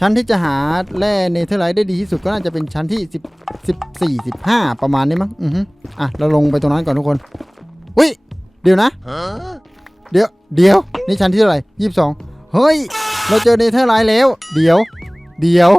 ชั้นที่จะหาแร่เนเธอร์ไลท์ได้ดีที่สุดก็น่าจะเป็นชั้นที่10 14 15 ประมาณนี้มั้ง อือฮึอะ เราลงไปตรงนั้นก่อนทุกคนอุ้ย เดี๋ยวนะ เดี๋ยว เดี๋ยว นี่ชั้นที่เท่าไหร่ยี่สิบสองเฮ้ย เราเจอเนเธอร์ไลท์แล้ว เดี๋ยว เดี๋ยว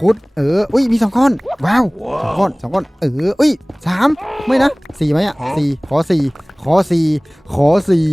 คุด เออ อุ้ย มีสองก้อน ว้าวสองก้อนสองก้อน เออ อุ้ยสามไม่นะสี่ไหมอะสี่ขอสี่ขอสี่ขอสี่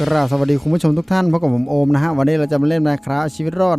กราบสวัสดีคุณผู้ชมทุกท่านพบกับผมโอมนะฮะวันนี้เราจะมาเล่นนะครับชีวิตรอด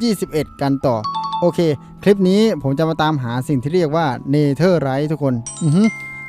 1.21 กันต่อ โอเค คลิปนี้ผมจะมาตามหาสิ่งที่เรียกว่าเนเธอร์ไรท์ทุกคน อือฮึ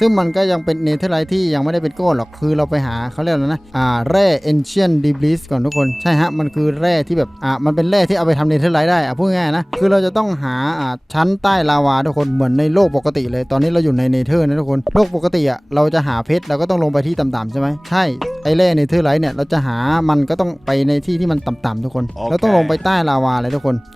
ซึ่งมันก็ยังเป็นเนเธอร์ไลท์ที่ยังไม่ได้เป็นก้อนหรอกคือเราไปหาเขาเรียกอะไรนะอ่าแร่ ancient debris ก่อนทุกคนใช่ฮะมันคือแร่ที่แบบอ่ามันเป็นแร่ที่เอาไปทำเนเธอร์ไลท์ได้อะพูดง่ายๆนะคือเราจะต้องหาอ่าชั้นใต้ลาวาทุกคนเหมือนในโลกปกติเลย ตอนนี้เราอยู่ในเนเธอร์นะทุกคนโลกปกติอะเราจะหาเพชรเราก็ต้องลงไปที่ต่ำๆใช่ไหมใช่ไอ้แร่เนเธอร์ไลท์เนี่ยเราจะหามันก็ต้องไปในที่ที่มันต่ำๆทุกคนโอเคเราต้องลงไปใต้ลาวาเลยทุกคน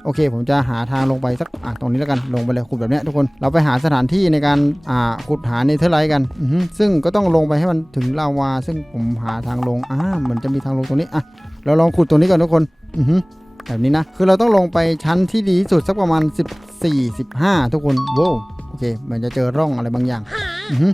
โอเค ผมจะหาทางลงไปสักอะตรงนี้แล้วกันลงไปเลยขุดแบบเนี้ยทุกคนเราไปหาสถานที่ในการอ่าขุดหาเนเธอร์ไลท์กันซึ่งก็ต้องลงไปให้มันถึงลาวา ซึ่งผมหาทางลงอ่าเหมือนจะมีทางลงตรงนี้อะเราลองขุดตรงนี้ก่อนทุกคนอือแบบนี้นะ คือเราต้องลงไปชั้นที่ดีที่สุดสักประมาณ 14 15 ทุกคนโว้วโอเคเหมือนจะเจอร่องอะไรบางอย่างอือฮึ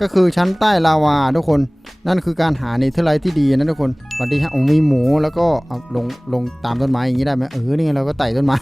ก็คือชั้นใต้ลาวาทุกคน นั่นคือการหาเนเธอร์ไลท์ที่ดีนะทุกคนสวัสดีฮะอ้มีหมูแล้วก็เอาลงลงตามต้นไม้อย่างนี้ได้ไหมเออนี่ไงเราก็ไต่ต้นไม้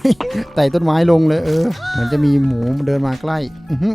ไต่ต้นไม้ลงเลยเออเหมือนจะมีหมูเดินมาใกล้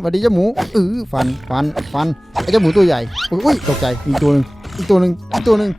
สวัสดีเจ้าหมูเออฟันฟันฟันไอ้เจ้าหมูตัวใหญ่อุ้ยตกใจมีตัวหนึ่งอีกตัวหนึ่งอีกตัวหนึ่ง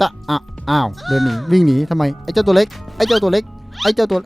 ตะอะอ้าวเดินหนีวิ่งหนีทำไมไอ้เจ้าตัวเล็กไอ้เจ้าตัวเล็กไอ้เจ้าตัว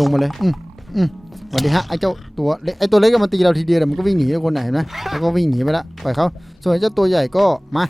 ลงมาเลยอืมอืม สวัสดีฮะไอ้เจ้าตัวเล็กไอ้ตัวเล็กก็มาตีเราทีเดียวแต่มันก็วิ่งหนีทุกคนไหนเห็นไหมแล้วก็วิ่งหนีไปละปล่อยเขาส่วนไอ้เจ้าตัวใหญ่ก็มา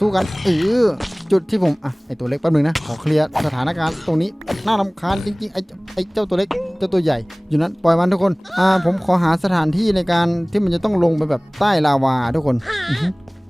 สู้กันเออจุดที่ผมอะไอตัวเล็กแป๊บนึงนะขอเคลียร์สถานการณ์ตรงนี้น่ารำคาญจริงๆไอไอเจ้าตัวเล็กเจ้าตัวใหญ่ อยู่นั้นปล่อยมันทุกคนอ่าผมขอหาสถานที่ในการที่มันจะต้องลงไปแบบใต้ลาวาทุกคน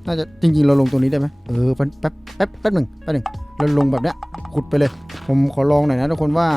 น่าจะจริงๆเราลงตรงนี้ได้ไหมเออแป๊บแป๊บแป๊บหนึ่งแป๊บหนึ่งเราลงแบบเนี้ยขุดไปเลย ผมขอลองหน่อยนะทุกคนว่า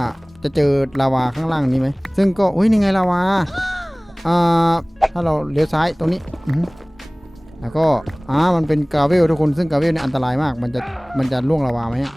จะเจอลาวาข้างล่างนี้ไหมซึ่งก็อุ้ยนี่ไงลาวาอ่าถ้าเราเลี้ยวซ้ายตรงนี้อือฮึแล้วก็อ่ามันเป็นกราเวลทุกคนซึ่งกราเวลเนี่ยอันตรายมาก มันจะมันจะล่วงลาวาไหมอะ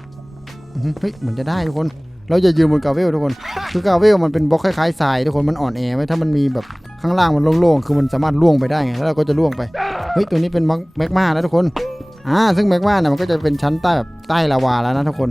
อือฮึเฮ้ยเหมือนจะได้ทุกคน เราจะยืนบนกราเวลทุกคน คือกราเวลมันเป็นบล็อกคล้ายๆทรายทุกคนมันอ่อนแอไว้ถ้ามันมีแบบข้างล่างมันโล่งๆคือมันสามารถล่วงไปได้ไงแล้วเราก็จะล่วงไปเฮ้ยตัวนี้เป็นแมกมาแล้วทุกคนอ่าซึ่งแมกมาเนี่ยมันก็จะเป็นชั้นใต้แบบใต้ลาวาแล้วนะทุกคน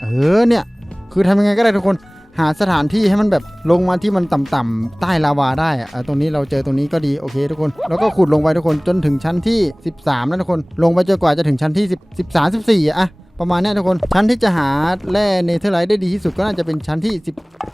เออเนี่ย คือทำยังไงก็ได้ทุกคน หาสถานที่ให้มันแบบลงมาที่มันต่ำๆใต้ลาวาได้อะอะตรงนี้เราเจอตรงนี้ก็ดีโอเคทุกคน แล้วก็ขุดลงไปทุกคนจนถึงชั้นที่ 13นะทุกคน ลงไปจนกว่าจะถึงชั้นที่10 13 14อะประมาณนี้ทุกคนชั้นที่จะหาแร่เนเธอร์ไลท์ได้ดีที่สุดก็น่าจะเป็นชั้นที่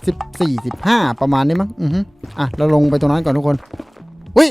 10 14 15 ประมาณนี้มั้งอือฮึอะเราลงไปตรงนั้นก่อนทุกคนอุ้ย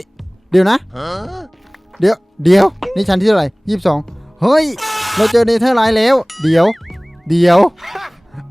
เดี๋ยวนะ เดี๋ยวเดี๋ยวนี่ชั้นที่เท่าไหร่ยี่สิบสองเฮ้ย เราเจอเนเธอร์ไลท์แล้ว เดี๋ยว เดี๋ยว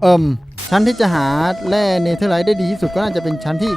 เอิ่ม ชั้นที่จะหาแร่เนเธอร์ไลท์ได้ดีที่สุดก็น่าจะเป็นชั้นที่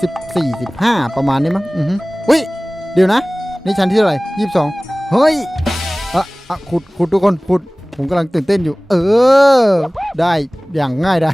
10 14 15 ประมาณนี้มั้ง อือฮึอุ้ย เดี๋ยวนะ นี่ชั้นที่เท่าไหร่ยี่สิบสองเฮ้ยอะอะขุดขุดทุกคนขุด ผมกำลังตื่นเต้นอยู่ เออ ได้อย่างง่ายได้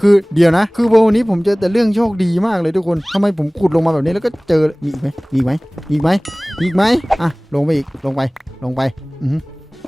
คือเดี๋ยวนะ คือวันนี้ผมเจอแต่เรื่องโชคดีมากเลยทุกคนทำไมผมขุดลงมาแบบนี้แล้วก็เจอ มีอีกไหมมีอีกไหมมีอีกไหมมีอีกไหมอะ ลงไปอีก ลงไป ลงไป อือ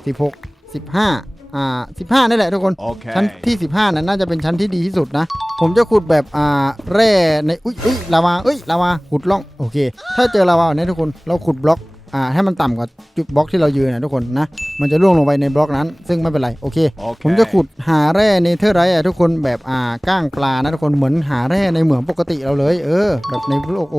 สิบหกสิบห้า อ่าสิบห้านี่แหละทุกคน Okay. ชั้นที่ 15นั้นน่าจะเป็นชั้นที่ดีที่สุดนะ ผมจะขุดแบบอ่าแร่ใน อุ้ยอุ้ยลาวาเอ้ยลาวาขุดล่อง โอเค ถ้าเจอลาวาแบบนี้ทุกคน เราขุดบล็อก อ่าให้มันต่ำกว่าจุดบล็อกที่เรายืนนะทุกคนนะ มันจะล่วงลงไปในบล็อกนั้น ซึ่งไม่เป็นไรโอเค Okay. ผมจะขุดหาแร่เนเธอร์ไรท์อะทุกคนแบบอ่าก้างปลานะทุกคนเหมือนหาแร่ในเหมืองปกติเราเลยเออแบบในโลกโอ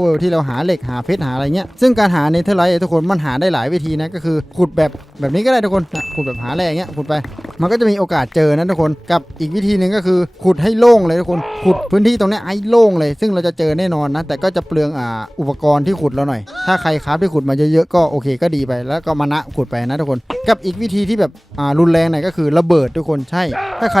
เวอร์ที่เราหาเหล็กหาเพชรหาอะไรเงี้ยซึ่งการหาเนเธอร์ไรท์อะทุกคนมันหาได้หลายวิธีนะก็คือขุดแบบแบบนี้ก็ได้ทุกคนนะขุดแบบหาแร่อย่างเงี้ยขุดไป มันก็จะมีโอกาสเจอนะทุกคน กับอีกวิธีหนึ่งก็คือขุดให้โล่งเลยทุกคน ขุดพื้นที่ตรงนี้ให้โล่งเลย ซึ่งเราจะเจอแน่นอนนะ แต่ก็จะเปลืองอ่าอุปกรณ์ที่ขุดเราหน่อย ถ้าใครคราฟที่ขุดมาเยอะๆก็โอเคก็ดีไป แล้วก็มานะขุดไปนะทุกคน กับอีกวิธีที่แบบอ่ารุนแรงหน่อยก็คือระเบิดทุกคน ใช่ ถ้าใคร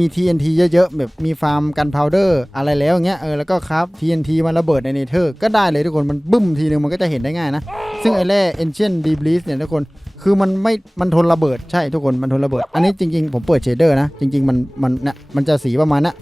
มี TNT เยอะๆแบบมีฟาร์มกันพาวเดอร์อะไรแล้วอย่างเงี้ย เออ แล้วก็คราฟ TNT มาระเบิดในเนเธอร์ก็ได้เลยทุกคน มันบึ้มทีนึงมันก็จะเห็นได้ง่ายนะ ซึ่งไอ้แร่ Ancient Debris เนี่ยทุกคน คือมันไม่มันทนระเบิดใช่ทุกคนมันทนระเบิด อันนี้จริง ๆ ผมเปิดเชดเดอร์นะ จริง ๆ มันมันเนี่ยมันจะสีประมาณเนี้ย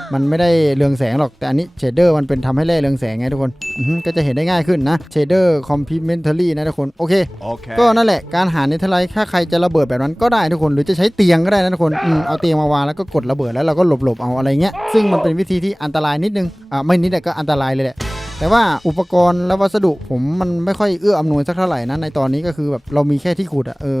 มันไม่ได้เรืองแสงหรอกแต่อันนี้เชดเดอร์มันเป็นทำให้แร่เรืองแสงไงทุกคนอือฮึก็จะเห็นได้ง่ายขึ้นนะเชดเดอร์คอมพ l เมนเทอรี่นะทุกคนโอเค Okay. ก็นั่นแหละการหาเนเธอร์ไลท์ถ้าใครจะระเบิดแบบนั้นก็ได้ทุกคน หรือจะใช้เตียงก็ได้นะทุกคนอืมเอาเตียงมาวางแล้วก็กดระเบิดแล้วเราก็หลบๆเอาอะไรเงี้ยซึ่งมันเป็นวิธีที่อันตรายนิดนึงอ่าไม่นิดแต่ก็อันตรายเลยแหละ แต่ว่าอุปกรณ์และวัสดุผมมันไม่ค่อยเอื้ออำนวยสักเท่าไหร่นะในตอนนี้ก็คือแบบเรามีแค่ที่ขุดอะเออ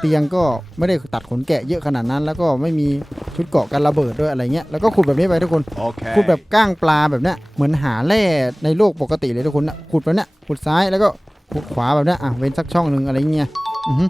เตียงก็ไม่ได้ตัดขนแกะเยอะขนาดนั้น แล้วก็ไม่มีชุดเกราะกันระเบิดด้วยอะไรเงี้ยแล้วก็ขุดแบบนี้ไปทุกคน Okay. ขุดแบบก้างปลาแบบเนี้ยเหมือนหาแร่ในโลกปกติเลยทุกคนนะขุดแบบเนี้ยขุดซ้ายแล้วก็ขุดขวาแบบเนี้ยอะเว้นสักช่องหนึ่งอะไรเงี้ยอือฮึ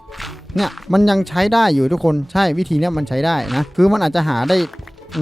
เนี่ยมันยังใช้ได้อยู่ทุกคนใช่วิธีเนี้ยมันใช้ได้นะคือมันอาจจะหาได้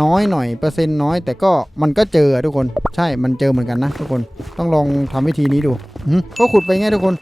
น้อยหน่อยเปอร์เซ็นต์น้อยแต่ก็มันก็เจอทุกคน ใช่มันเจอเหมือนกันนะทุกคนต้องลองทำวิธีนี้ดูก็ขุดไปง่ายทุกคน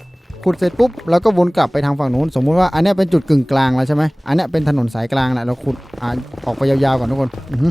ขุดเสร็จปุ๊บแล้วก็วนกลับไปทางฝั่งนู้น สมมุติว่าอันเนี้ยเป็นจุดกึ่งกลางแล้วใช่ไหมอันเนี้ยเป็นถนนสายกลางแหละเราขุดอ่าออกไปยาวๆก่อนทุกคนอือฮึ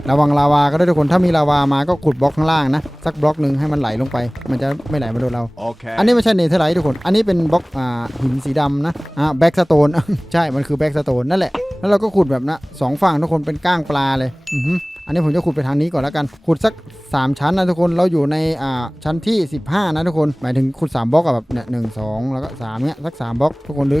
ระวังลาวาก็ได้ทุกคนถ้ามีลาวามาก็ขุดบล็อกข้างล่างนะสักบล็อกหนึ่งให้มันไหลลงไป มันจะไม่ไหลมาโดนเรา Okay. อันนี้ไม่ใช่เนเธอร์ไลท์ทุกคน อันนี้เป็นบล็อกอ่าหินสีดำนะอ่าแบ็กสโตนใช่มันคือแบ็กสโตนนั่นแหละแล้วเราก็ขุดแบบนะสองฝั่งทุกคนเป็นก้างปลาเลยอือฮึ อันนี้ผมจะขุดไปทางนี้ก่อนแล้วกัน ขุดสัก 3 ชั้นนะทุกคน เราอยู่ในอ่าชั้นที่ 15 นะทุกคน หมายถึงขุด 3บล็อกอะแบบเนี่ยหนึ่งสองแล้วก็3เนี้ยสัก3บล็อกทุกคนหรือ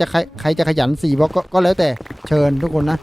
จะใครใครจะขยัน4บล็อกก็ก็แล้วแต่เชิญทุกคนนะ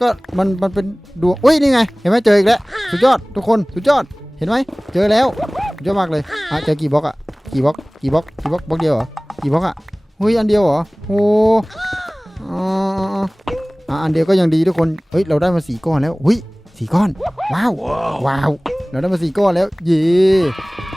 ก็มันมันเป็นดวงอุ้ยนี่ไง เห็นไหมเจออีกแล้วสุดยอดทุกคนสุดยอดเห็นไหมเจอแล้วสุดยอดมากเลยอะเจอกี่บล็อกอะกี่บล็อกกี่บล็อกกี่บล็อกบล็อกเดียวเหรอกี่บล็อกอะเฮ้ยอันเดียวเหรอโอ้อ๋ออ๋ออ๋ออะอันเดียวก็ยังดีทุกคนเฮ้ยเราได้มาสี่ก้อนแล้วเฮ้ย สี่ก้อน ว้าว ว้าว เราได้มาสี่ก้อนแล้ว เย่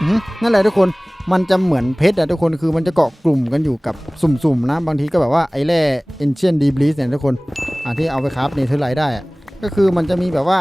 อื้อหือนั่นแหละทุกคน มันจะเหมือนเพชรอะทุกคน คือมันจะเกาะกลุ่มกันอยู่กับสุ่มๆนะ บางทีก็แบบว่าไอ้แร่ Ancient d e b r i s เนี่ยทุกคน อ่าที่เอาไปคราฟเนเธอร์ไลท์ได้อะก็คือมันจะมีแบบว่า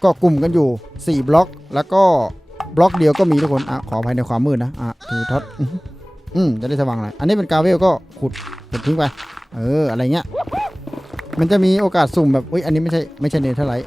เกาะกลุ่มกันอยู่ 4 บล็อก แล้วก็บล็อกเดียวก็มีทุกคน อะขออภัยในความมืดนะ อะถือท็อตอื้อหืออืมจะได้สว่างหน่อยอันนี้เป็นกาเวลก็ขุดขุดทิ้งไป เออ อะไรเงี้ย มันจะมีโอกาสสุ่มแบบอุ้ยอันนี้ไม่ใช่ไม่ใช่เนเธอร์ไลท์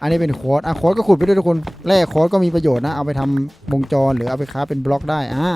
อันนี้เป็นโค้ดอะโค้ดก็ขุดไปด้วยทุกคนแร่โค้ดก็มีประโยชน์นะ เอาไปทำวงจรหรือเอาไปค้าเป็นบล็อกได้อ่า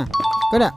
ก็เนี่ย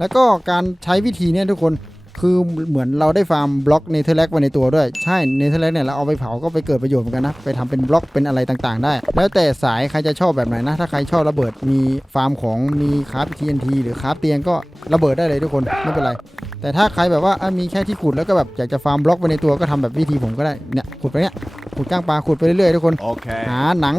แล้วก็การใช้วิธีเนี่ยทุกคน คือเหมือนเราได้ฟาร์มบล็อกเนเธอร์แลกไว้ในตัวด้วย ใช่เนเธอร์แลกเนี่ยเราเอาไปเผาก็ไปเกิดประโยชน์เหมือนกันนะ ไปทำเป็นบล็อกเป็นอะไรต่างๆ ได้ แล้วแต่สายใครจะชอบแบบไหนนะ ถ้าใครชอบระเบิดมีฟาร์มของมีคราฟ TNT หรือคราฟเตียงก็ระเบิดได้เลยทุกคนไม่เป็นไร แต่ถ้าใครแบบว่าอะมีแค่ที่ขุดแล้วก็แบบอยากจะฟาร์มบล็อกไว้ในตัวก็ทำแบบวิธีผมก็ได้เนี่ยขุดไปเนี่ยขุดก้างปลาขุดไปเรื่อยๆทุกคน Okay. หาหนัง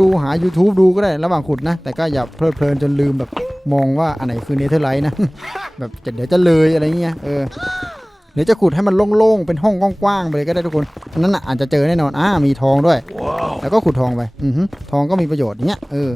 ดูหา YouTube ดูก็ได้ระหว่างขุดนะ แต่ก็อย่าเพลิดเพลินจนลืมแบบมองว่าอันไหนคือเนเธอร์ไลท์นะ แบบจะเดี๋ยวจะเลยอะไรเงี้ยเออ หรือจะขุดให้มันโล่งๆเป็นห้องกว้างๆไปเลยก็ได้ทุกคนอันนั้นน่ะอาจจะเจอแน่นอนอ่ามีทองด้วย แล้วก็ขุดทองไปอือฮึทองก็มีประโยชน์อย่างเงี้ยเออ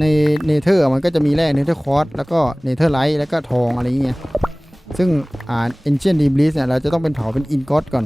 ในเนเธอร์มันก็จะมีแร่เนเธอร์คอร์สแล้วก็เนเธอร์ไลท์แล้วก็ทองอะไรเงี้ยซึ่งอ่าเอนเชียนดีบลิสเนี่ยเราจะต้องเป็นเผาเป็นอินกอสก่อน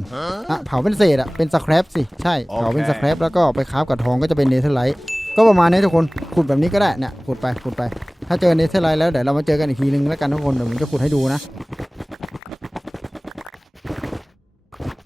อะเผาเป็นเศษอะเป็นสแครปสิใช่เผาเป็นโอเคสแครปแล้วก็ไปคราฟกับทองก็จะเป็นเนเธอร์ไลท์ก็ประมาณนี้ทุกคนขุดแบบนี้ก็ได้เนี่ยขุดไปขุดไป ถ้าเจอเนเธอร์ไลท์แล้วเดี๋ยวเรามาเจอกันอีกทีนึงแล้วกันทุกคนเดี๋ยวผมจะขุดให้ดูนะ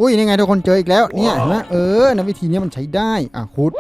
อุ้ยนี่ไงทุกคนเจออีกแล้วเนี่ยเห็นไหมเออนะวิธีนี้มันใช้ได้อะขุด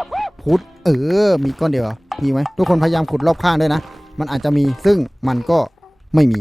ขุด เออ มีก้อนเดียวเหรอมีไหมทุกคนพยายามขุดรอบข้างด้วยนะ มันอาจจะมีซึ่งมันก็ไม่มี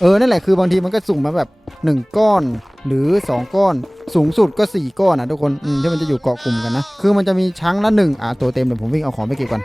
เออนั่นแหละคือบางทีมันก็สุ่มมาแบบ 1 ก้อนหรือ 2 ก้อน สูงสุดก็ 4 ก้อนนะทุกคนอืมที่มันจะอยู่เกาะกลุ่มกันนะ คือมันจะมีชั้งละหนึ่งอ่าตัวเต็มเดี๋ยวผมวิ่งเอาของไปเก็บก่อน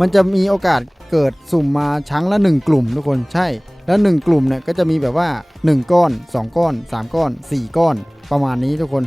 มันจะมีโอกาสเกิดสุ่มมาชั้งละ 1 กลุ่มทุกคนใช่ แล้ว 1 กลุ่มเนี่ยก็จะมีแบบว่า 1 ก้อน 2 ก้อน 3 ก้อน 4 ก้อน ประมาณนี้ทุกคน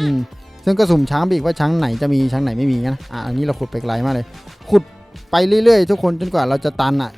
อืม ซึ่งก็สุ่มช้างไปอีกว่าช้างไหนจะมีช้างไหนไม่มีนะ อะ อันนี้เราขุดไปไกลมากเลย ขุดไปเรื่อยๆ ทุกคนจนกว่าเราจะตันอะ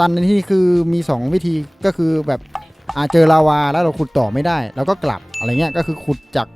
ตันในที่นี้คือมี 2 วิธีก็คือแบบอาเจอลาวาแล้วเราขุดต่อไม่ได้เราก็กลับอะไรเงี้ยก็คือขุดจาก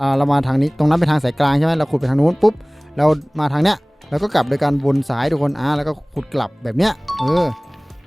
อ่าเรามาทางนี้ตรงนั้นเป็นทางสายกลางใช่ไหมเราขุดไปทางนู้นปุ๊บเรามาทางเนี้ยแล้วก็กลับโดยการวนซ้ายทุกคนอ่าแล้วก็ขุดกลับแบบเนี้ยเออ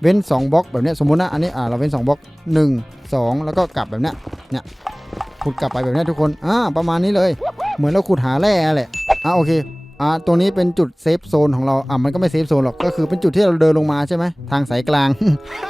เว้น 2บล็อกแบบเนี้ยสมมุตินะอันนี้อ่าเราเว้น2บล็อก1 2 แล้วก็กลับแบบเนี้ยเนี่ยขุดกลับไปแบบเนี้ยทุกคนอ่าประมาณนี้เลย เหมือนเราขุดหาแร่แหละอ่าโอเคอ่าตรงนี้เป็นจุดเซฟโซนของเราอ่ามันก็ไม่เซฟโซนหรอกก็คือเป็นจุดที่เราเดินลงมาใช่ไหมทางสายกลาง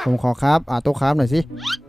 ผมขอครับอ่าโต๊ะครับหน่อยสิ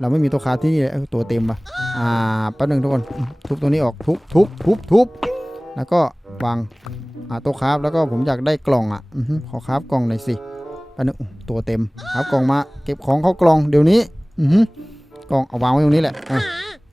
เราไม่มีโต๊ะครับที่นี่เลยตัวเต็มปะอ่าแป๊บนึงทุกคนทุบตรงนี้ออกทุบทุบทุบทุบแล้วก็วางอ่าโต๊ะครับแล้วก็ผมอยากได้กล่องอะขอครับกล่องหน่อยสิ ปนึงตัวเต็มครับกล่องมาเก็บของเข้ากล่องเดี๋ยวนี้อือกล่องเอาวางไว้ตรงนี้แหละ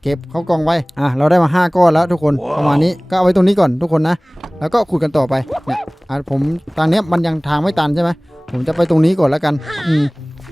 เก็บเข้ากล่องไว้อะเราได้มาห้าก้อนแล้วทุกคนประมาณนี้ก็เอาไว้ตรงนี้ก่อนทุกคนนะ แล้วก็ขุดกันต่อไปเนี่ยอะผมตอนเนี้ยมันยังทางไม่ตันใช่ไหมผมจะไปตรงนี้ก่อนแล้วกันอืม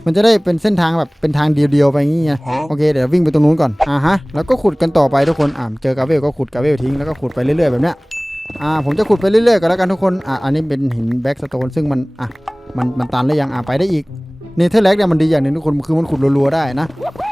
มันจะได้เป็นเส้นทางแบบเป็นทางเดียวๆไปอย่างงี้ไงโอเคเดี๋ยววิ่งไปตรงนู้นก่อนอ่าฮะแล้วก็ขุดกันต่อไปทุกคนอ่าเจอกาเวลก็ขุดกาเวลทิ้งแล้วก็ขุดไปเรื่อยๆแบบเนี้ย อ่าผมจะขุดไปเรื่อยๆกันแล้วกันทุกคนอ่าอันนี้เป็นหินแบ็กสโตนซึ่งมันอะมันมันตันแล้วยังอ่าไปได้อีกเนเธอร์แลกเนี่ยมันดีอย่างหนึ่งทุกคนคือมันขุดรัวๆได้นะ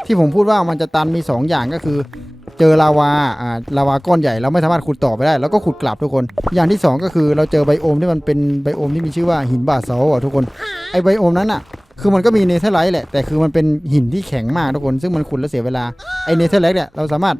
ที่ผมพูดว่ามันจะตันมี 2 อย่างก็คือ เจอลาวาอ่าลาวาก้อนใหญ่เราไม่สามารถขุดต่อไปได้ แล้วก็ขุดกลับทุกคน อย่างที่ 2 ก็คือเราเจอไบโอมที่มันเป็นไบโอมที่มีชื่อว่าหินบาซอลอะทุกคนไอไบโอมนั้นอะคือมันก็มีเนเธอร์ไลท์แหละแต่คือมันเป็นหินที่แข็งมากทุกคน ซึ่งมันขุดแล้วเสียเวลาไอเนเธอร์ไลท์เนี่ยเราสามารถ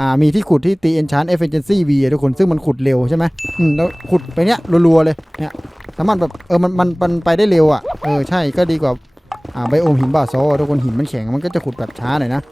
อ่ามีที่ขุดที่ตีเอนชานเอฟเฟนเจนซี่วีทุกคนซึ่งมันขุดเร็วใช่ไหมอืมแล้วขุดไปเนี้ยรัวๆเลยเนี่ยสามารถแบบเออมันมันมันไปได้เร็วอะเออใช่ก็ดีกว่าอ่าไบโอมหินบาซอลต์อะทุกคนหินมันแข็งมันก็จะขุดแบบช้าหน่อยนะ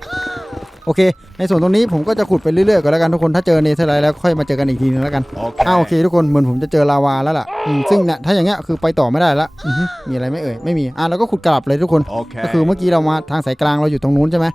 โอเค ในส่วนตรงนี้ผมก็จะขุดไปเรื่อยๆก่อนแล้วกันทุกคนถ้าเจอเนเธอร์ไลท์แล้วค่อยมาเจอกันอีกทีนึงแล้วกันอ้าวโอเค Okay. ทุกคนเหมือนผมจะเจอลาวาแล้วล่ะอืมซึ่งเนี่ยถ้าอย่างเงี้ยคือไปต่อไม่ได้ละอือฮึมีอะไรไหม่เอ่ยไม่มีอะเราก็ขุดกลับเลยทุกคน Okay. ก็คือเมื่อกี้เรามาทางสายกลางเราอยู่ตรงนู้นใช่ไหม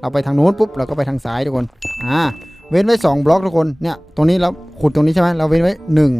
เราไปทางนู้นปุ๊บเราก็ไปทางซ้ายทุกคนอ่าเว้นไว้สองบล็อกทุกคนเนี่ยตรงนี้เราขุดตรงนี้ใช่ไหมเราเว้นไว้หนึ่ง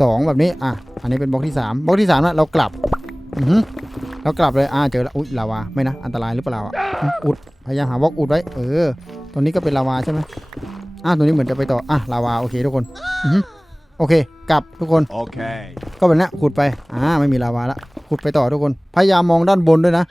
สองแบบนี้อะอันนี้เป็นบล็อกที่สามบล็อกที่สามนะเรากลับอือฮึเรากลับเลยอ่าเจอแล้วอุ้ยลาวาไม่นะอันตรายหรือเปล่าอะอืมอุดพยายามหาบล็อกอุดไว้เออตรงนี้ก็เป็นลาวาใช่ไหมอ่าตรงนี้เหมือนจะไปต่ออะลาวาโอเคทุกคนอือฮึโอเค กลับทุกคน Okay. ก็แบบเนี้ยขุดไปอ่าไม่มีลาวาละขุดไปต่อทุกคน พยายามมองด้านบนด้วยนะ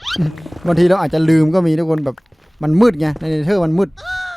บางทีเราอาจจะลืมก็มีทุกคนแบบ มันมืดไงในเนเธอร์มันมืด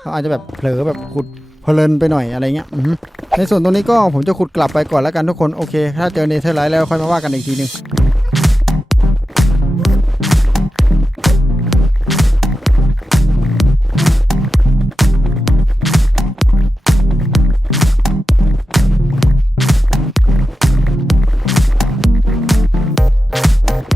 เขาอาจจะแบบเผลอแบบขุดเพลินไปหน่อยอะไรเงี้ยในส่วนตรงนี้ก็ผมจะขุดกลับไปก่อนแล้วกันทุกคนโอเค ถ้าเจอเนเธอร์ไลท์แล้วค่อยมาว่ากันอีกทีหนึง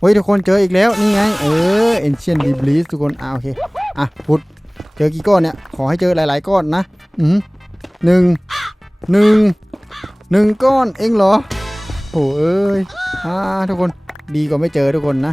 เฮ้ยทุกคนเจออีกแล้วนี่ไงเออเอ็นเชียนดีบลิสทุกคนอ่าโอเคอะพุดเจอกี่ก้อนเนี่ยขอให้เจอหลาย ๆ ก้อนนะอือหือหนึ่งหนึ่งหนึ่งก้อนเองเหรอโอ้เอ้ยอ่าทุกคนดีกว่าไม่เจอทุกคนนะ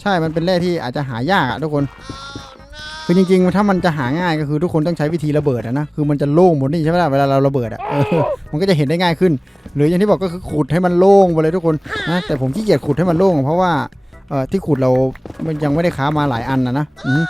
ใช่มันเป็นแร่ที่อาจจะหายากอะทุกคน คือจริงๆถ้ามันจะหาง่ายก็คือทุกคนต้องใช้วิธีระเบิดอะนะ คือมันจะโล่งหมดนี่ใช่ไหมล่ะเวลาเราระเบิดอะเออมันก็จะเห็นได้ง่ายขึ้น หรืออย่างที่บอกก็คือขุดให้มันโล่งไปเลยทุกคนนะแต่ผมขี้เกียจขุดให้มันโล่งเพราะว่าเอ่อที่ขุดเรามันยังไม่ได้ค้ามาหลายอันนะนะอืม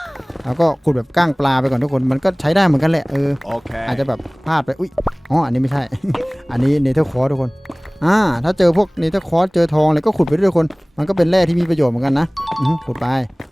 แล้วก็ขุดแบบก้างปลาไปก่อนทุกคนมันก็ใช้ได้เหมือนกันแหละเออ Okay. อาจจะแบบพลาดไปอุ้ยอ๋ออันนี้ไม่ใช่ อันนี้เนเธอร์คอร์ทุกคน อ่า ถ้าเจอพวกเนเธอร์คอร์เจอทองอะไรก็ขุดไปด้วยทุกคน มันก็เป็นแร่ที่มีประโยชน์เหมือนกันนะอือหือขุดไป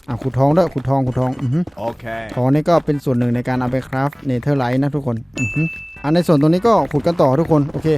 อ่าขุดทองด้วยขุดทองขุดทองอือหือ Okay. ทองนี่ก็เป็นส่วนหนึ่งในการเอาไปคราฟเนเธอร์ไลท์นะทุกคนอือหืออันในส่วนตรงนี้ก็ขุดกันต่อทุกคนโอเค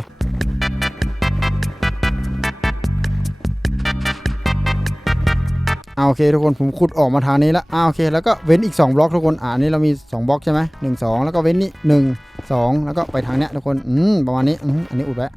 อ่าโอเคทุกคนผมขุดออกมาทางนี้แล้วอ่าโอเคแล้วก็เว้นอีก 2 บล็อกทุกคนอ่าอันนี้เรามี 2 บล็อกใช่ไหมหนึ่งสองแล้วก็เว้นนี่หนึ่ง สองแล้วก็ไปทางเนี้ยทุกคนอืมประมาณนี้อืมอันนี้อุดไว้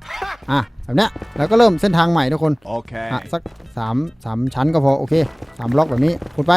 อะแบบเนี้ยแล้วก็เริ่มเส้นทางใหม่ทุกคน Okay. อะสักสามสามชั้นก็พอโอเคสามบล็อกแบบนี้ขุดไป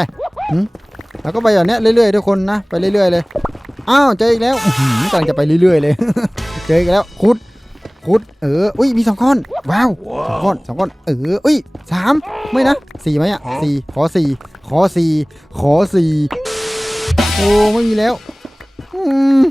อืมแล้วก็ไปแบบเนี้ยเรื่อยๆทุกคนนะไปเรื่อยๆเลยอ้าวเจออีกแล้วอื้อหือกำลังจะไปเรื่อยๆเลย เจออีกแล้วขุดขุดเอออุ้ยมีสองก้อนว้าวสองก้อนสองก้อนเอออุ้ยสามไม่นะสี่ไหมอะสี่ขอสี่ขอสี่ขอสี่โอ้ไม่มีแล้ว อืม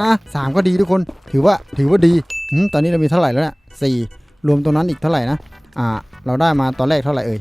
อะสามก็ดีทุกคนถือว่าถือว่าดีอืมตอนนี้เรามีเท่าไหร่แล้วเนี่ยสี่รวมตรงนั้นอีกเท่าไหร่นะอ่า เราได้มาตอนแรกเท่าไหร่เอ่ย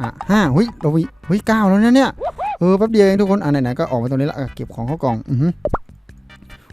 อะห้าเฮ้ยเรามีเฮ้ยเก้าแล้วนะเนี่ยเออแป๊บเดียวเองทุกคนอ่าไหนๆก็ออกมาตรงนี้แล้วอะเก็บของเข้ากล่องอือหือ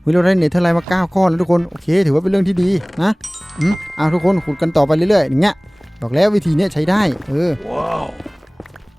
เฮ้ยเราได้เนเธอร์ไลน์มาเก้าก้อนแล้วทุกคน โอเค ถือว่าเป็นเรื่องที่ดีนะอืมอ่าทุกคนขุดกันต่อไปเรื่อยๆอย่างเงี้ยบอกแล้ววิธีเนี้ยใช้ได้ เออ Wow.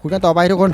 ขุดกันต่อไปทุกคน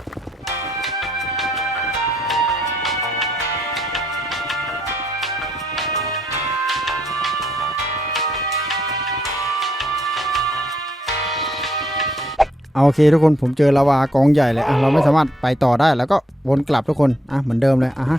เอาโอเคทุกคนผมเจอลาวากองใหญ่เลยอะเราไม่สามารถไปต่อได้แล้วก็วนกลับทุกคนอะเหมือนเดิมเลยอะฮะ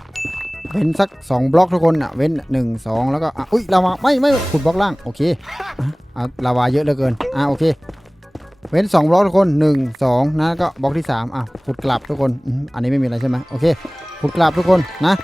เว้นสัก 2 บล็อกทุกคนอะเว้นหนึ่งสองแล้วก็อะอุ้ยลาวาไม่ไม่ขุดบล็อกล่างโอเคอะลาวาเยอะเหลือเกินอะโอเค เว้น 2 บล็อกทุกคน 1 2 นะก็บล็อกที่ 3 อะขุดกลับทุกคนอันนี้ไม่มีอะไรใช่ไหมโอเคขุดกลับทุกคนนะ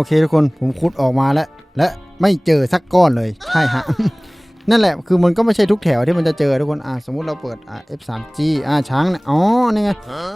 โอเคทุกคนผมขุดออกมาแล้ว และไม่เจอสักก้อนเลยใช่ฮะ นั่นแหละคือมันก็ไม่ใช่ทุกแถวที่มันจะเจอทุกคนอ่าสมมุติเราเปิดอ่า F3G อ่าช้างเนี่ยอ๋อนี่ไง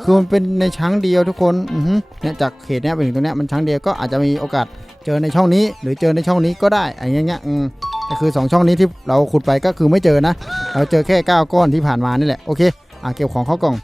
คือมันเป็นในช้างเดียวทุกคนอือฮึเนี่ยจากเขตเนี้ยไปถึงตรงเนี้ยมันช้างเดียวก็อาจจะมีโอกาสเจอในช่องนี้ หรือเจอในช่องนี้ก็ได้อะไรเงี้ยอืมแต่คือสองช่องนี้ที่เราขุดไปก็คือไม่เจอนะ เราเจอแค่ 9 ก้อนที่ผ่านมานี่แหละโอเคอ่าเก็บของเข้ากล่อง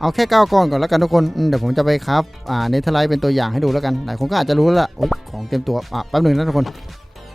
เอาแค่9ก้อนก่อนแล้วกันทุกคนอืมเดี๋ยวผมจะไปครับอ่าเนเธอร์ไลท์เป็นตัวอย่างให้ดูแล้วกันหลายคนก็อาจจะรู้แล้วล่ะโอ๊ยของเต็มตัวอะแป๊บหนึ่งนะทุกคน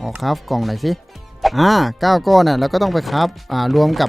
ออกครับกล่องไหนอยสิอ่าเก้าก้อนน่ะเราก็ต้องไปครับอ่ารวมกับ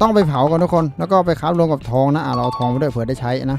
ต้องไปเผาก่อนทุกคน แล้วก็ไปครับรวมกับทองนะอ่าเราเอาทองไปด้วยเผื่อได้ใช้นะ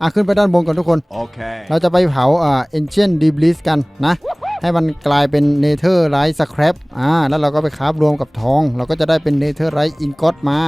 อะขึ้นไปด้านบนก่อนทุกคน Okay. เราจะไปเผาอ่า Ancient Debris กันนะให้มันกลายเป็น Netherite Scrap อ่าแล้วเราก็ไปคราฟรวมกับทอง เราก็จะได้เป็น Netherite Ingot มา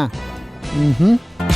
อือฮึอ่าออ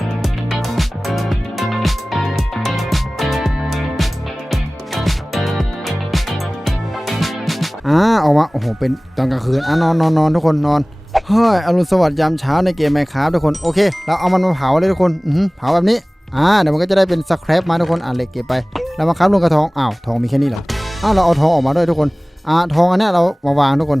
ออกมา โอ้โห เป็นตอนกลางคืน อะนอนนอนนอนทุกคนนอน เฮ้ย อรุณสวัสดิ์ยามเช้าในเกมไมครับทุกคน โอเค เราเอามันมาเผาเลยทุกคน อืเผาแบบนี้ อ่า เดี๋ยวมันก็จะได้เป็นสครับมาทุกคน อ่าเหล็กเก็บไปเรามาครับลงกระทอง อ้าว ทองมีแค่นี้เหรอ อ้าว เราเอาทองออกมาด้วยทุกคน อ่าทองอันนี้เรามาวางทุกคน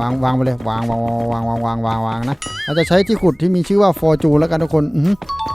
วางวางไปเลยวางวางวางวางวางวางวางนะเราจะใช้ที่ขุดที่มีชื่อว่าฟอร์จูนแล้วกันทุกคน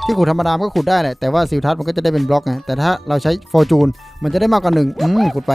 ที่ขุดธรรมดามัก็ขุดได้แหละแต่ว่าซิลทัสมันก็จะได้เป็นบล็อกไงแต่ถ้าเราใช้ฟอร์จูนมันจะได้มากกว่าหนึ่งขุดไป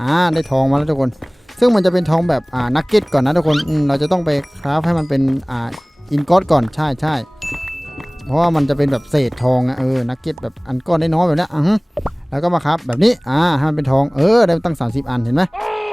อ่าได้ทองมาแล้วทุกคน ซึ่งมันจะเป็นทองแบบอ่านักเก็ตก่อนนะทุกคนเราจะต้องไปคราฟให้มันเป็นอ่าอินก็อตก่อนใช่ใช่ เพราะว่ามันจะเป็นแบบเศษทองอะเออนักเก็ตแบบอันก้อนได้น้อยแบบนี้อือฮึแล้วก็มาครับแบบนี้อ่าให้มันเป็นทองเออได้ตั้ง 30 อันเห็นไหม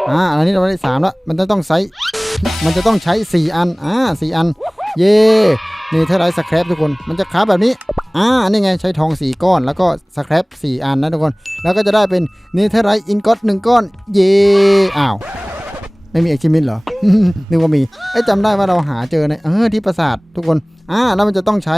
อ่าอันนี้เราได้สามแล้วมันจะต้องใช้มันจะต้องใช้ 4 อันอ่าสี่อัน เย่เนเธอร์ไลท์สครับทุกคนมันจะครับแบบนี้อ่านี่ไงใช้ทอง 4 ก้อนแล้วก็สครับ4 อันนะทุกคน แล้วก็จะได้เป็นเนเธอร์ไลท์อินก็ตหนึ่งก้อน เย่อ้าวไม่มีเอ็กซิมินเหรอ นึกว่ามีเอ้จำได้ว่าเราหาเจอในเออที่ปราสาททุกคน อ่า แล้วมันจะต้องใช้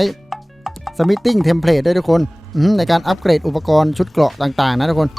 สมิ t ติ้งเทมเพลตด้วยทุกคนอืมในการอัปเกรดอุปกรณ์ชุดเกราะต่างๆ นะทุกคน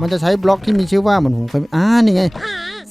มันจะใช้บล็อกที่มีชื่อว่าเหมือนผมเคยมีอ่านี่ไง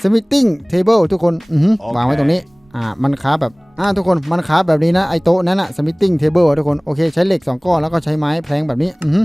สมิ t ติ้งเทเบิลทุกคนอือหือโอเควางไว้ตรงนี้อ่ามันค้าแบบอ่าทุกคนมันค้าแบบนี้นะไอโต๊ะนั้นอะสมิ t ติ้งเทเบิลทุกคนโอเคใช้เหล็ก 2 ก้อนแล้วก็ใช้ไม้แพลงแบบนี้อือหือ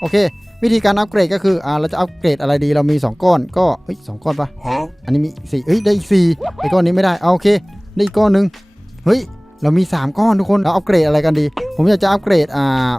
โอเค วิธีการอัปเกรดก็คืออ่าเราจะอัปเกรดอะไรดีเรามี 2 ก้อนก็เฮ้ยสองก้อนปะ Huh? อันนี้มีสี่เฮ้ยได้อีกสี่ไอ้ก้อนนี้ไม่ได้เอาโอเคได้อีกก้อนหนึ่งเฮ้ยเรามี 3 ก้อนทุกคนเราอัปเกรดอะไรกันดี ผมอยากจะอัปเกรดอ่า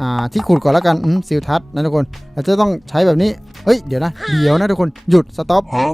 อ่าที่ขุดก่อนแล้วกันอืมซิลทัศนะทุกคนเราจะต้องใช้แบบนี้เฮ้ยเดี๋ยวนะเดี๋ยวนะทุกคนหยุดสต็อป Huh?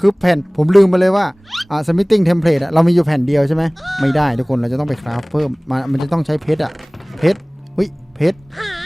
คือแผ่นผมลืมไปเลยว่าอ่าสมิ t ติ้งเทมเพลตอะเรามีอยู่แผ่นเดียวใช่ไหมไม่ได้ทุกคนเราจะต้องไปคราฟเพิ่มมามันจะต้องใช้เพชรอะเพชรเฮ้ยเพชร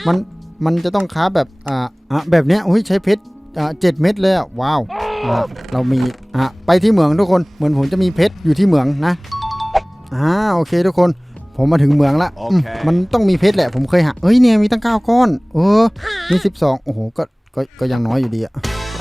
มันมันจะต้องคราฟแบบอ่าอะแบบเนี้ยเฮ้ยใช้เพชรอ่าเจ็ดเม็ดเลยอะว้าวอ่าเรามีอะไปที่เหมืองทุกคนเหมือนผมจะมีเพชรอยู่ที่เหมืองนะอ่าโอเคทุกคน ผมมาถึงเหมืองละโอเคมมันต้องมีเพชรแหละ ผมเคยหาเอ้ยเนี่ยมีตั้ง9ก้อน เออมี12โอ้โหก็ก็ก็ยังน้อยอยู่ดีอะ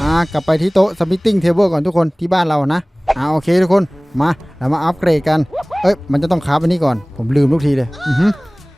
อ่ากลับไปที่โต๊ะสมิ t ติ้งเทเบิลก่อนทุกคนที่บ้านเรานะอ่าโอเคทุกคนมาเรามาอัปเกรดกัน เอ้ยมันจะต้องคราฟอันนี้ก่อน ผมลืมทุกทีเลยอือฮึ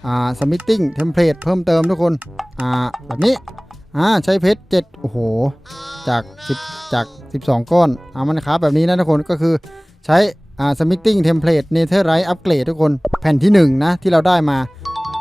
อ่าสมิ t ติ้งเทมเพลตเพิ่มเติมทุกคน อ่าแบบนี้อ่าใช้เพชร7โอ้โห จาก10จาก 12 ก้อนเอามันครับแบบนี้นะทุกคนก็คือใช้ อ่าสมิ t ติ้งเทมเพลตเนเธอร์ไรอัปเกรดทุกคนแผ่นที่ 1 นะ ที่เราได้มา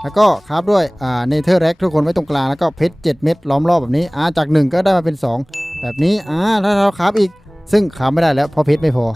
แล้วก็ครับด้วยอ่าเนเธอร์แร็กทุกคนไว้ตรงกลาง แล้วก็เพชร7เม็ดล้อมรอบแบบนี้อ่าจาก 1 ก็ได้มาเป็น 2 แบบนี้อ่าถ้าเราครับอีกซึ่งครับไม่ได้แล้วเพราะเพชรไม่พอ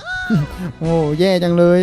โอ้แย่จังเลย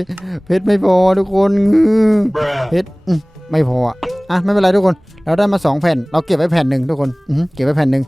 เพชรไม่พอทุกคนอื้อ Bruh. เพชรอืมไม่พออะอะไม่เป็นไรทุกคน เราได้มา 2 แผ่น เราเก็บไว้แผ่นหนึ่งทุกคนอือหือเก็บไว้แผ่นหนึ่ง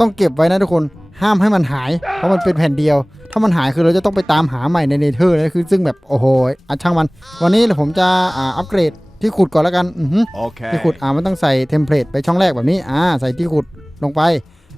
ต้องเก็บไว้นะทุกคน ห้ามให้มันหาย เพราะมันเป็นแผ่นเดียว ถ้ามันหายคือเราจะต้องไปตามหาใหม่ในเนเธอร์เลยคือซึ่งแบบโอ้โหอะช่างมัน วันนี้ผมจะอ่าอัปเกรดที่ขุดก่อนแล้วกันอือหือ Okay. ที่ขุดอ่ามันต้องใส่เทมเพลตไปช่องแรกแบบนี้อ่าใส่ที่ขุดลงไป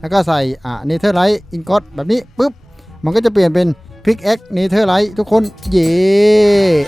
แล้วก็ใส่อ่าเนเธอร์ไลท์อินกอตแบบนี้ปุ๊บมันก็จะเปลี่ยนเป็นพิกแอคเนเธอร์ไลท์ทุกคนเย่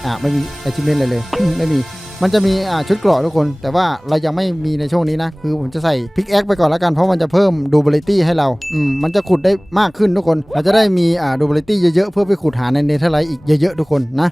อะไม่มี achievement เลยเลยไม่มี มันจะมีอ่าชุดเกราะทุกคน แต่ว่าเรายังไม่มีในช่วงนี้นะ คือผมจะใส่พิกแอคไปก่อนแล้วกัน เพราะมันจะเพิ่มดูบ a ลิตี้ให้เราอืมมันจะขุดได้มากขึ้นทุกคน เราจะได้มีอ่าดูบ a ลิตี้เยอะๆ เพื่อไปขุดหาในเนเธอร์ไลท์อีกเยอะๆทุกคนนะ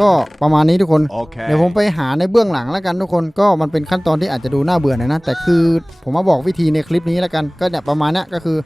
ก็ประมาณนี้ทุกคน Okay. เดี๋ยวผมไปหาในเบื้องหลังแล้วกันทุกคน ก็มันเป็นขั้นตอนที่อาจจะดูน่าเบื่อหน่อยนะ แต่คือผมมาบอกวิธีในคลิปนี้แล้วกัน ก็เนี่ยประมาณเนี้ยก็คือ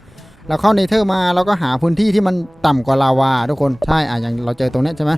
เราเข้าเนเธอร์มาเราก็หาพื้นที่ที่มันต่ำกว่าลาวาทุกคน ใช่อะอย่างเราเจอตรงเนี้ยใช่ไหม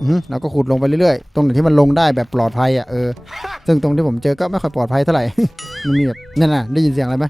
อือหือเราก็ขุดลงไปเรื่อยๆ ตรงไหนที่มันลงได้แบบปลอดภัยอะเออ ซึ่งตรงที่ผมเจอก็ไม่ค่อยปลอดภัยเท่าไหร่ มันมีแบบนั่นน่ะได้ยินเสียงอะไรไหม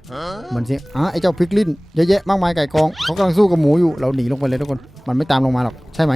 เหมือนเสียงอ๋อไอ้เจ้าพิกลินเยอะแยะมากมายไก่กองเขากำลังสู้กับหมูอยู่ เราหนีลงไปเลยทุกคน มันไม่ตามลงมาหรอกใช่ไหม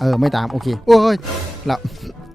เออไม่ตามโอเคโอ้ยเรา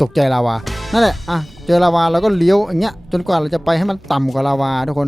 ตกใจลาวา นั่นแหละอะเจอลาวาเราก็เลี้ยวอย่างเงี้ยจนกว่าเราจะไปให้มันต่ำกว่าลาวาทุกคน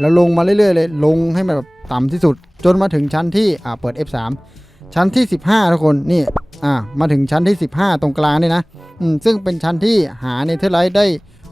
แล้วลงมาเรื่อยๆเลย ลงให้มันแบบต่ำที่สุด จนมาถึงชั้นที่อ่าเปิด F3 ชั้นที่ 15 ทุกคนนี่ อ่ามาถึงชั้นที่ 15 ตรงกลางนี่นะอืมซึ่งเป็นชั้นที่หาเนเธอร์ไลท์ได้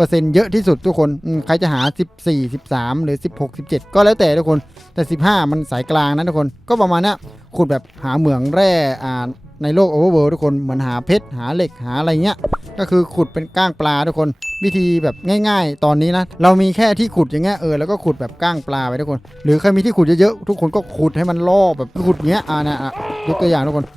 เปอร์เซ็นต์เยอะที่สุดทุกคนใครจะหา 14 13 หรือ 16 17 ก็แล้วแต่ทุกคนแต่ 15 มันสายกลางนะทุกคนก็ประมาณเนี้ขุดแบบหาเหมืองแร่อ่าในโลกโอเวอร์เวิลด์ทุกคนเหมือนหาเพชรหาเหล็กหาอะไรเงี้ย ก็คือขุดเป็นก้างปลาทุกคน วิธีแบบง่าย ๆ ตอนนี้นะ เรามีแค่ที่ขุดอย่างเงี้ยเออแล้วก็ขุดแบบก้างปลาไปทุกคน หรือใครมีที่ขุดเยอะๆทุกคนก็ขุดให้มันล่อแบบขุดเงี้ยอ่านะอะยกตัวอย่างทุกคน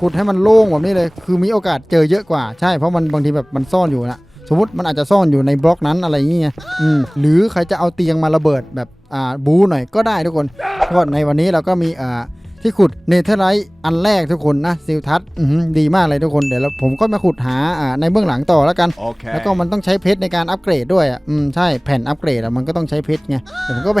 ขุดให้มันโล่งแบบนี้เลย คือมีโอกาสเจอเยอะกว่าใช่เพราะมันบางทีแบบมันซ่อนอยู่นะ สมมติมันอาจจะซ่อนอยู่ในบล็อกนั้นอะไรอย่างเงี้ยอืมหรือใครจะเอาเตียงมาระเบิดแบบอ่าบูหน่อยก็ได้ทุกคนเพราะในวันนี้เราก็มีอ่าที่ขุดเนเธอร์ไลท์อันแรกทุกคนนะซิลทัศน์อื้อหือดีมากเลยทุกคนเดี๋ยวเราผมก็มาขุดหาอ่าในเบื้องหลังต่อแล้วกัน Okay. แล้วก็มันต้องใช้เพชรในการอัปเกรดด้วยอะอืมใช่แผ่นอัปเกรดอะมันก็ต้องใช้เพชรไงเดี๋ยวผมก็ไป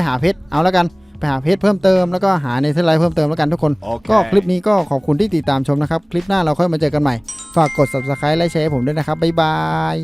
หาเพชรเอาแล้วกันไปหาเพชรเพิ่มเติมแล้วก็หาเนเธอร์ไลท์เพิ่มเติมแล้วกันทุกคน Okay. ก็คลิปนี้ก็ขอบคุณที่ติดตามชมนะครับ คลิปหน้าเราค่อยมาเจอกันใหม่ ฝากกด subscribe และแชร์ให้ผมด้วยนะครับ บ๊ายบาย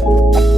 you.